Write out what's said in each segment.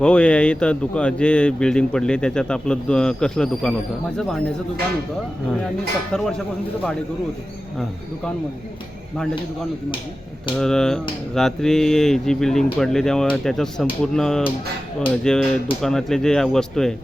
भाऊ हे इथं दुका जे बिल्डिंग पडली त्याच्यात आपलं दु- कसलं दुकान होतं? माझं भांड्याचं दुकान होतं. आणि आम्ही सत्तर वर्षापासून तिथं भाडेकरू होतो. हां. दुकानमध्ये. भांड्याची दुकान होती माझी. तर रात्री जी बिल्डिंग पडली तेव्हा त्याच्यात संपूर्ण अ, जे दुकानातले जे वस्तू आहे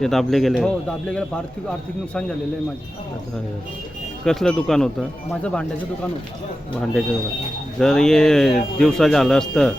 ते दाबले गेले? हो दाबले गेलं. आर्थिक आर्थिक नुकसान झालेलं आहे माझे. कसलं दुकान होतं? माझं भांड्याचं दुकान होतं. भांड्याचं दुकान. जर हे दिवसा झालं असतं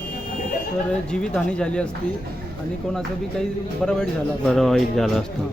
तर जीवितहानी झाली असती आणि कोणाचं बी काही बरं वाईट झालं असतं. बरं वाईट झालं असतं.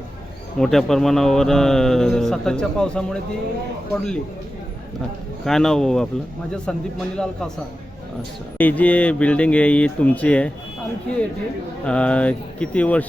मोठ्या प्रमाणावर अ, सततच्या पावसामुळे ती पडली. काय नाव भाऊ आपलं? माझं संदीप मणिलाल कासा. असं ही जी बिल्डिंग आहे ही तुमची आहे? आमची अ, किती वर्ष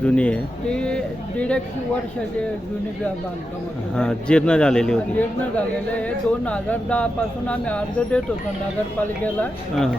जुनी आहे? ती दीड एक वर्षाचे जुनी बा- बांधकाम होतं. हां जीर्ण झालेली होती. निर्णय झालेलं दोन हजार दहा पासून आम्ही अर्ज देत होतो नगरपालिकेला. हां.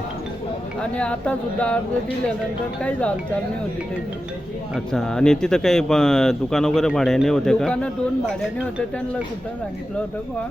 आणि आता सुद्धा अर्ज दिल्यानंतर काही हालचाल नाही होती त्याची. अच्छा आणि तिथं काही ब- दुकान वगैरे भाड्याने होते का? दुकानं दोन भाड्याने होते त्यांना सुद्धा सांगितलं होतं बा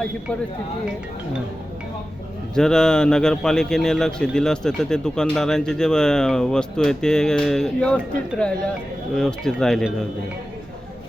अशी परिस्थिती आहे. हां. जर अ, नगरपालिकेने लक्ष दिलं असतं तर ते दुकानदारांचे जे अ, वस्तू आहे ते अ, व्यवस्थित राहिल्या. व्यवस्थित राहिलेले होते.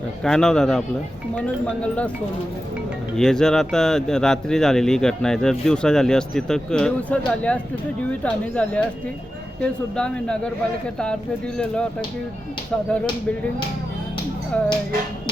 तर काय नाव दादा आपलं? मनोज मंगलदास सोनवणे. हे जर आता रात्री झालेली ही घटना आहे जर दिवसा झाली असती तर क- दिवस झाले असते तर जीवितहानी झाली असती. ते सुद्धा आम्ही नगरपालिकेत अर्ज दिलेला होता की साधारण बिल्डिंग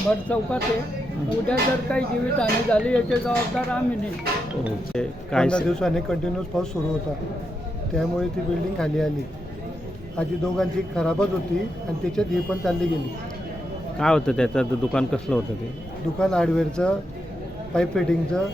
भर चौकात आहे. उद्या जर काही जीवितहानी झाली याचे जबाबदार आम्ही नाही. हो, ते काय पंधरा दिवसांनी कंटिन्यूस पाऊस सुरू होता. त्यामुळे ती बिल्डिंग खाली आली. आधी दोघांची खराबच होती आणि त्याच्यात ही पण चालली गेली. काय होतं त्याचं? दुकान कसलं होतं ते? दुकान हार्डवेअरचं पाईप फिटिंगचं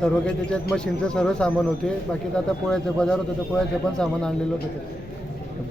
सर्व काही त्याच्यात मशीनचं सर्व सामान होते. बाकीचं आता पोळ्याचं बाजार होतं तर पोळ्याचं पण सामान आणलेलं होतं.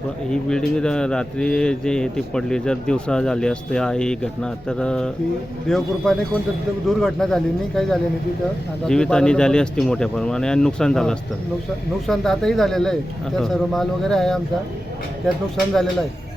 ब- ही बिल्डिंग रात्री जे ती पडली जर दिवसा झाली असते ही घटना तर ती देवकृपाने कोणतं दुर्घटना झाली नाही काही झाली नाही तिथं. आता ते जीवितहानी बाजाराला झाली असती मोठ्या प्रमाणात आणि नुकसान झालं असतं. नुकसान नुकसान तर आताही झालेलं आहे. हा. सर्व माल वगैरे आहे आमचा. त्यात नुकसान झालेलं आहे.